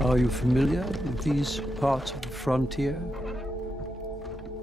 Are you familiar with these parts of the frontier?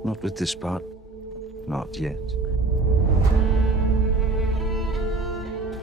Not with this part. Not yet.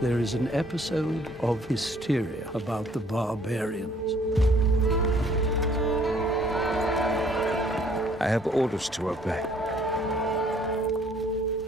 There is an episode of hysteria about the barbarians. I have orders to obey.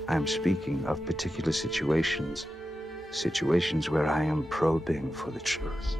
I am speaking of particular situations, situations where I am probing for the truth.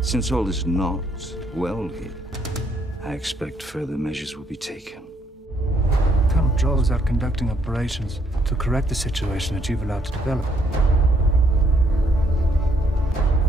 Since all is not well here, I expect further measures will be taken. Colonel Joll's are conducting operations to correct the situation that you've allowed to develop.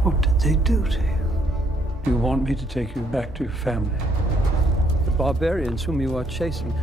What did they do to you? Do you want me to take you back to your family? The barbarians whom you are chasing.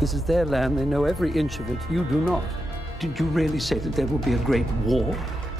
This is their land. They know every inch of it. You do not. Did you really say that there will be a great war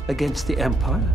against the Empire?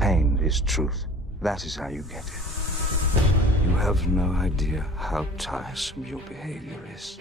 Pain is truth. That is how you get it. You have no idea how tiresome your behavior is.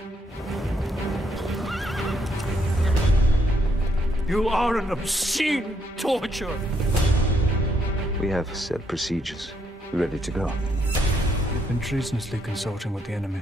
You are an obscene torture. We have set procedures ready to go. You've been treasonously consulting with the enemy.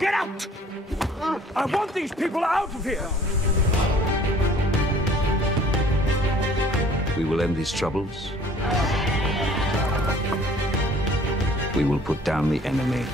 Get out! I want these people out of here! We will end these troubles. We will put down the enemy.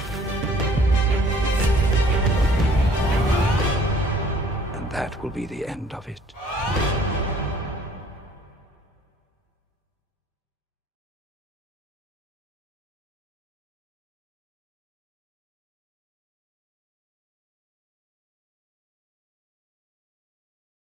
And that will be the end of it.